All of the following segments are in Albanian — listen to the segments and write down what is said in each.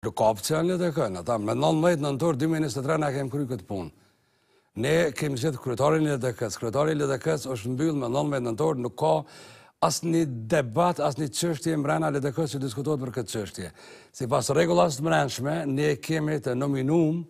Në kapë që janë LDK-në, ata me 19 nëntor 2023 ne kemi kry këtë punë. Ne kemi zgjedh kryetarin e LDK-së, kryetari i LDK-së është mbyllë me 19 nëntor, nuk ka asnjë debat, asnjë qështje mrena LDK-së që diskutohet për këtë qështje. Sipas rregullave të mrenshme, ne kemi të nominum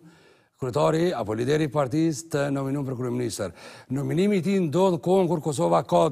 kryetari apo lideri i partisë të nominum për kryeminister. Nominimi i tij ndodh kohën kur Kosova ka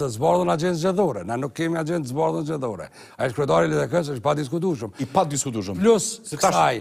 të zbardhën agjendë zgjedhore. Na nuk kemi agjendë të zbardhun zgjedhore. Ai është kryetari i LDK-së është i padiskutueshëm. I padiskutueshëm. Plus kësaj.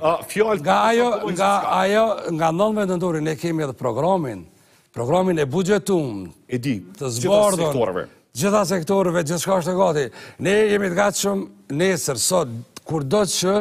Nga ajo, nga ajo, nga 19 nëntori ne kemi edhe programin, programin e buxhetum. E di. Të zbardhun gjitha sektoret, gjithçka është e gati. Ne jemi të gatshëm nesër sot kurdo që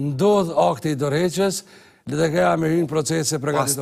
ndodh akti i dorëheqjes, LDK-ja me hyrë në procese përgatitore.